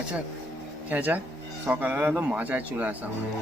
আচ্ছা খেঁচা সকালবেলা তো মাজায় চলে আসা হয়।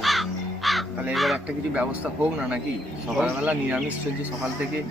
তাহলে এবার একটা কিছু ব্যবস্থা হোক না নাকি? সকালবেলা নিরামিষ চলছে সকাল থেকে।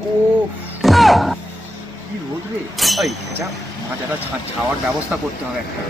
ও কি রোদ রে। ওই মাচাটা ছা- ছাওয়ার ব্যবস্থা করতে হবে একটা।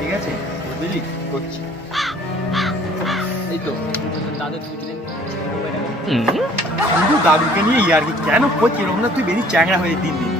ঠিক আছে? বুঝলি? করছি। এই তো। দাদু ছুটিলেন শুধু দাদুকে নিয়ে ইয়ার কি। কেন করছি? এরকম না তুই বেশি চ্যাংড়া হয়ে দিন দিন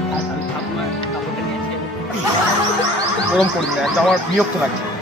করবি না আমার বিরক্ত লাগছে।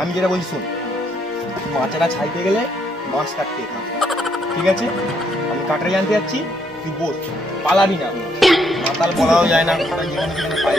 আমি যেটা বলছি শোন। মাচাটা ছাইতে গেলে মাছ কাটতে হবে। ঠিক আছে? আমি কাটারি জানতে যাচ্ছি, তুই বস। পালাবি না। মাতাল বলাও যায় না যেখানে সেখানে পাই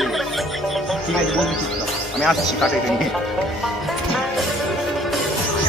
ঠিক আছে চুপচাপ আমি আসছি কাটারিটা নিয়ে।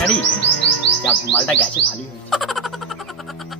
আরে, যা মালটা গেছে, ভালোই হয়েছে।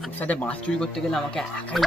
ওর সাথে মাছ চুরি করতে গেলে আমাকে একাই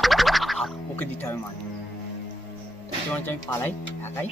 ওকে দিতে হবে মাছ তোমার আমি পালাই, একাই।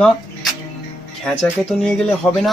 না খেঁচাকে তো নিয়ে গেলে হবে না।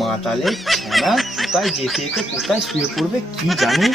মাতালে খেলা কোথায় যেতে যেতে কোথায় শুয়ে পড়বে কি জানি।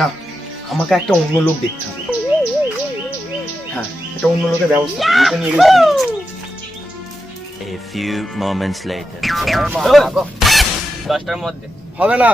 না আমাকে একটা অন্য লোক দেখতে হবে। হ্যাঁ এটা অন্য লোকের ব্যবস্থা ওকে নিয়ে গেলে A few moments later. দশটার মধ্যে। হবে না।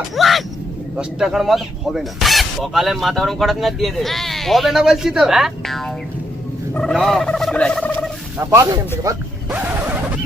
দশ টাকার মাল হবে না। সকালে মাথা গরম করাতে না দিয়ে দেবে হবে না বলছি তো? হ্যাঁ? না। চলে যাচ্ছি না এখান থেকে পাক।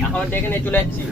এখন দেখে নিয়ে চলে যাচ্ছি।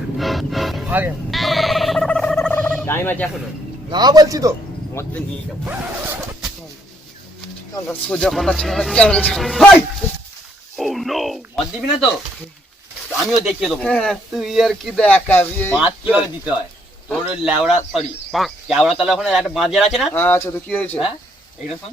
টাইম আছে এখনও। না বলছি তো। মধ্যে নিয়ে যাব সোজা কথা ছিল না দিবি না তো? আমিও দেখিয়ে দেবো। হ্যাঁ তুই আর কি দেখাবি? মাছ কীভাবে দিতে হয়? তোর ওই লেওড়া সরি কেওড়া তলা ওখানে একটা বাঁধ আছে না? আচ্ছা তো কি হয়েছে? হ্যাঁ এইটা শোন।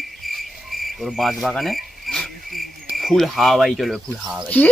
তোর বাঁশ বাগানে ফুল হাওয়াই চলবে ফুল হাওয়াই। কি?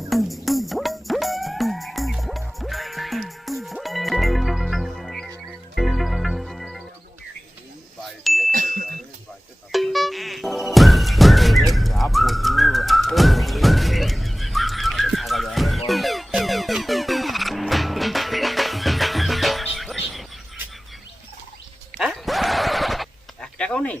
নেই।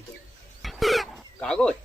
কাগজ?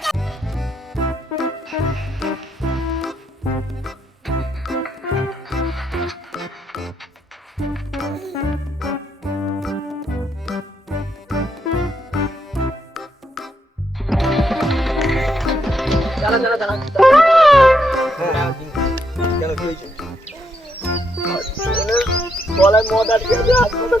গলায় মদ আটকে আছে হাসপাতাল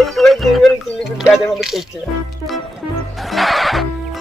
একটু একটু করে চিল্লি গাছের মতো পেয়েছে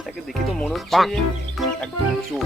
তাকে দেখি তো মনে হচ্ছে একদম চোর।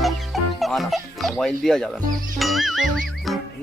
না না মোবাইল দেওয়া যাবে না।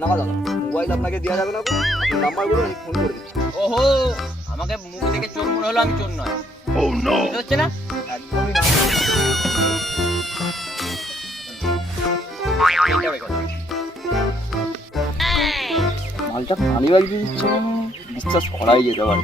না দাদা মোবাইল আপনাকে দেওয়া যাবে না নাম্বার বলুন আমি ফোন করে দিচ্ছি। ওহো আমাকে মুখ দেখে চোর মনে হলো আমি চোর নয়। বুঝতে হচ্ছে না? মালটা পানি বাজিয়ে দিচ্ছে বিশ্বাস করাই যেতে পারে।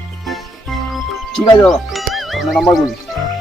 ঠিক আছে দাদা আপনার নাম্বার বলুন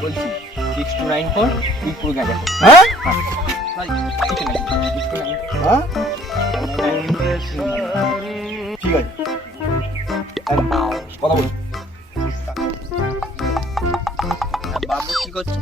বলছি six two nine four four গাঁজা। হ্যাঁ? হ্যাঁ? ঠিক আছে। কথা বলুন বাবু কি করছে?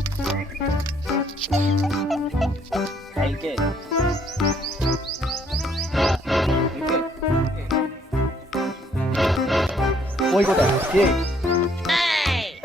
ওই কোথায় কে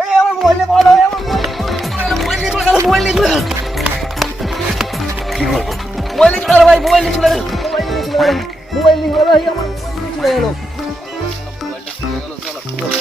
এই আমার মোবাইল নিয়ে আমার মোবাইল চলে গেল মোবাইল চলে গেল মোবাইল নিয়ে চলে গেল ভাই মোবাইল চলে গেল মোবাইল চলে গেল মোবাইল চলে গেল আমার মোবাইল চলে গেল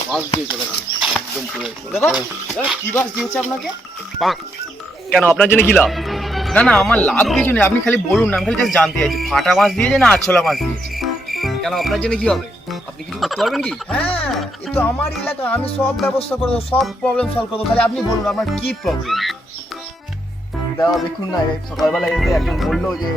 বাস দিয়ে চলে গেল একদম পুরো দেখো দেখো, কি বাস দিয়েছে আপনাকে? কেন আপনার জন্য কি লাভ? না না আমার লাভ কিছু নেই আপনি খালি বলুন না আমি খালি জাস্ট জানতে চাইছি। ফাটা মাছ দিয়েছে না আছলা মাছ দিয়েছে? কেন আপনার জন্য কি হবে? আপনি কিছু করতে পারবেন কি? হ্যাঁ এ তো আমার এলাকা আমি সব ব্যবস্থা করে দেবো সব প্রবলেম সলভ করে দেবো খালি আপনি বলুন আপনার কি প্রবলেম দাদা দেখুন না সকালবেলা এসে একজন বলল যে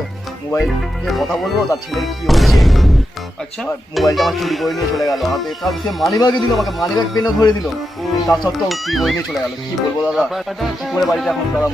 মোবাইল নিয়ে কথা বলব তার ছেলের কি হচ্ছে আচ্ছা। মোবাইলটা আমার চুরি করে নিয়ে চলে গেল। হাতে তার সে মানি ব্যাগে দিল আমাকে মানি ব্যাগ পেনও ধরে দিল। তার সত্ত্বেও চুরি করে নিয়ে চলে গেল। কি বলব দাদা? কি করে বাড়িতে এখন দাদা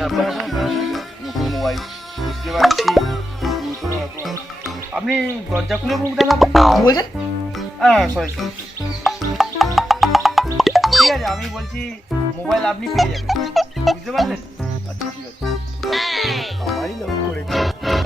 মোবাইল বুঝতে পারছি। আপনি দরজা খুলে মুখ দেখাবেন? বলছেন? হ্যাঁ সরি সরি ঠিক আছে আমি বলছি মোবাইল আপনি পেয়ে যাবেন। বুঝতে পারলেন? আচ্ছা ঠিক আছে। আমারই লোক করে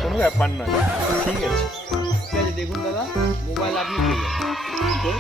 কোনো ব্যাপার নয়। ঠিক আছে। ঠিক আছে দেখুন দাদা মোবাইল আপনি পেয়ে যাবেন।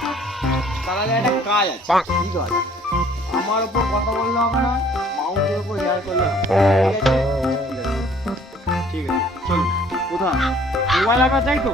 তার আগে একটা কাজ আছে। কি কাজ আমার উপর কথা বললে হবে না মাউন্টের উপর হেয়ার করলে ঠিক আছে? ঠিক আছে। চলুন। কোথায় আপনার চাই তো?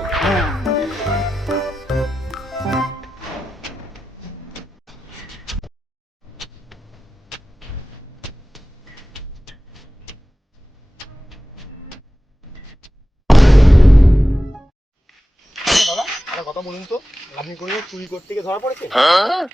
দাদা একটা কথা বলুন তো। আপনি কোনো চুরি করতে গিয়ে ধরা পড়েছে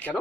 কেন?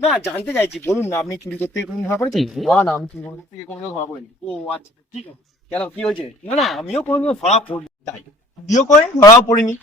না জানতে চাইছি বলুন না আপনি চুরি করতে গিয়ে কোনোদিন ধরা পড়েছেন? না না আমি চুরি করতে গিয়ে কোনো ধরা পড়িনি। ও আচ্ছা ঠিক আছে। কেন কি হয়েছে? না না আমিও কোনোদিন ধরা পড়ি তাই। বিয়ে করে ধরা পড়িনি।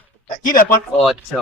কি ব্যাপার? ও আচ্ছা।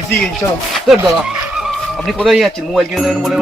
এসি চলো। ধুর দাদা আপনি কোথায় যাচ্ছেন? মোবাইল কিনে দেবেন বলে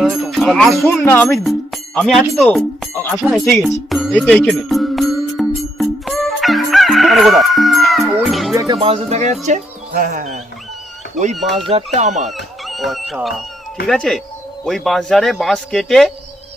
আসুন না আমি আমি আছি তো। আসুন এসে গেছি। এই তো এইখানে। কোথায়? ওই দূরে একটা বাঁশ দেখা যাচ্ছে? হ্যাঁ হ্যাঁ হ্যাঁ হ্যাঁ। ওই বাঁশঝাড়টা আমার। ও আচ্ছা। ঠিক আছে? ওই বাঁশঝাড়ে বাঁশ কেটে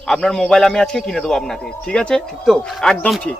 আপনার মোবাইল আমি আজকে কিনে দেবো আপনাকে ঠিক আছে? ঠিক তো। একদম ঠিক।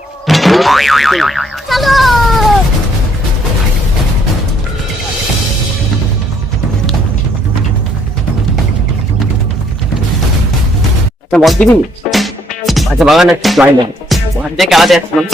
একটা বল দিবি আচ্ছা বাগানে যাই না ওখান থেকে আলাদা আসছিলাম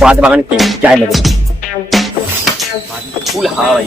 বাদ বাগানে কি যাই না ফুল হাওয়া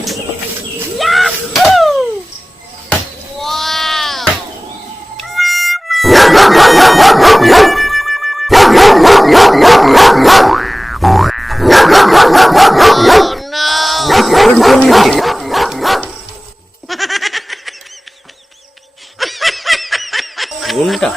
মনটা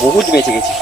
বহুত বেঁচে গেছি।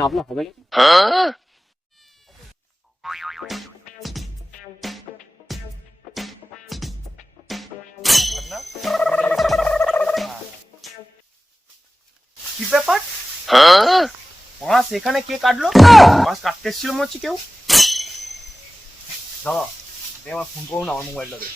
নাবলা হবে না? কি ব্যাপার? মাছ এখানে কে কাটলো? মাছ কাটতে এসেছিল মনে হচ্ছে কেউ? দাদা তুমি আমার ফোন করুন আমার মোবাইলটা দে।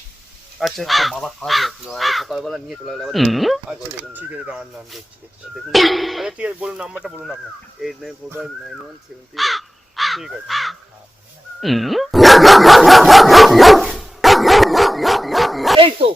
আচ্ছা। আমার বাবা হয়েছিল সকালবেলা নিয়ে চলে গেল আচ্ছা ঠিক আছে দাঁড়ান দেখছি দেখছি। দেখুন আচ্ছা ঠিক আছে বলুন নাম্বারটা বলুন আপনার। Eight nine four five nine one seven three ঠিক আছে। এই তো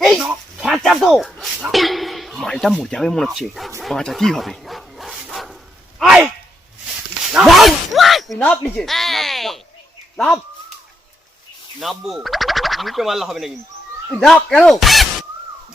এই খাঁচা তো। মালটা মরে যাবে মনে হচ্ছে বাঁচাতেই হবে। আয়! নাপ নিচে নাপ নামবো। মুখে মারলে হবে না কিন্তু। নাপ কেন?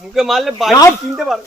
মুখে মারলে বাইরে কিনতে পারবে।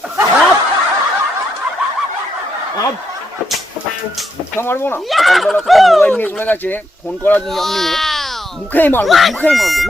মারবো না? সকালবেলা থেকে মোবাইল নিয়ে চলে গেছে ফোন করার নিয়ম নিয়ে। মুখেই মারবো মুখেই মারবো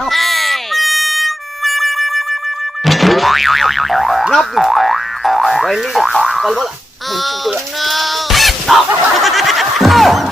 মোবাইল নিয়ে সকালবেলা।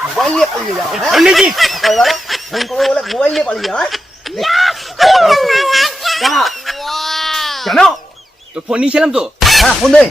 মোবাইল নিয়ে পালিয়ে যা হ্যাঁ? সকালবেলা ফোন করব বলে মোবাইল নিয়ে পালিয়ে যা হ্যাঁ? কেন? তো ফোন নিয়েছিলাম তো। হ্যাঁ ফোন দে।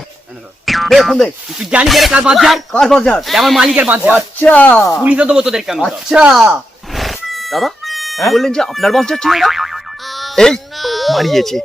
দে ফোন তুই জানি এটা কার বাজার? কার বাজার? আমার মালিকের বাজার। আচ্ছা। পুলিশে দেবো তোদেরকে আমি আচ্ছা। দাদা হ্যাঁ? বললেন যে আপনার বাচ্চা ছিল না? এই মারিয়েছে।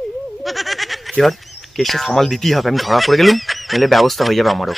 এবার কেসটা সামাল দিতেই হবে। আমি ধরা পড়ে গেলুম নাহলে ব্যবস্থা হয়ে যাবে আমারও।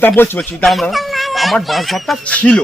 তা বলছি বলছি আমার বাঁশ ঝাড়টা ছিল।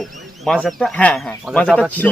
বাঁশ ঝাড়টা হ্যাঁ হ্যাঁ ঝাড়টা ছিল।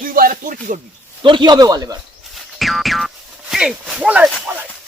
তুই তোর কি করবি? তোর কি হবে বল এবার? এই।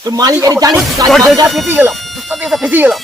তোর মালিক এটা জানিস ফেসে গেলাম ফেসে গেলাম।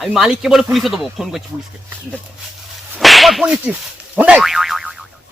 আমি মালিককে বলে পুলিশে দেবো ফোন করছি পুলিশকে। আবার ফোন নিচ্ছিস? ফোন দেখ।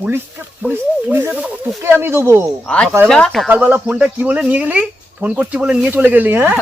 পুলিশকে পুলিশ পুলিশে তোকে আমি দেবো। আচ্ছা। সকালবেলা ফোনটা কি বলে নিয়ে গেলি? ফোন করছি বলে নিয়ে চলে গেলি হ্যাঁ?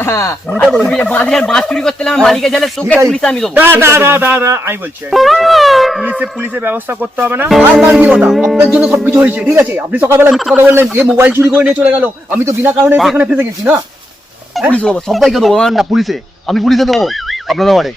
ফোনটা দেবো তুমি বাঁধের বাঁধ চুরি করতে এলাম, হ্যাঁ, মালিকের জালে তোকে পুলিশে আমি দেবো। দা দা দা দা দা আমি বলছি। পুলিশে পুলিশে ব্যবস্থা করতে হবে না? আর মার কি কথা আপনার জন্য সবকিছু হয়েছে ঠিক আছে? আপনি সকালবেলা মিথ্যা কথা বললেন যে মোবাইল চুরি করে নিয়ে চলে গেল। আমি তো বিনা কারণে সেখানে ফেসে গেছি না? পুলিশে দেবো সবাইকে দেবো না পুলিশে। আমি পুলিশে দেবো আপনার ব্যাপারে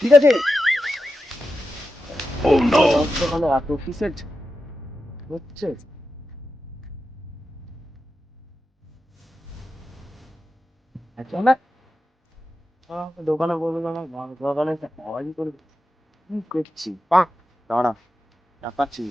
ঠিক আছে? দোকানে এত কিসের হচ্ছে আচ্ছা না দোকানে বলব দোকানে আওয়াজই করবে কি করছি? দাঁড়া টাকাচ্ছি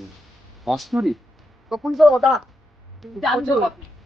মাস্তুরি তো পুলিশের কথা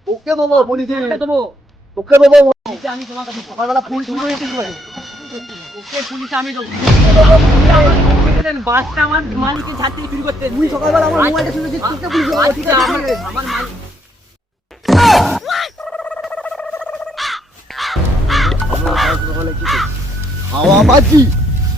ওকে দেবো পুলিশে দেবো। ওকে দেবো আমি তোমার কাছে সকালবেলা ফুল করে ওকে পুলিশে আমি দেবো। বাসটা আমার মালিকের ঝাড় থেকে চুরি করতে তুই সকালবেলা আমার মোবাইলটা শুনে যে তোকে পুলিশে দেবো ঠিক আমার মালিক হাওয়া বাজি।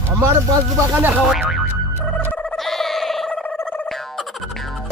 আমার বাস বাগানে হাওয়া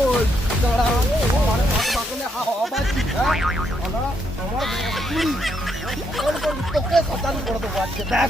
ওই, দাঁড়া, আমার বাস বাগানে হাওয়া বাজি, হ্যাঁ? আমার- আমার বাসুরি, আমার বাস তোকে শয়তান করে দেবো আজকে, দেখ।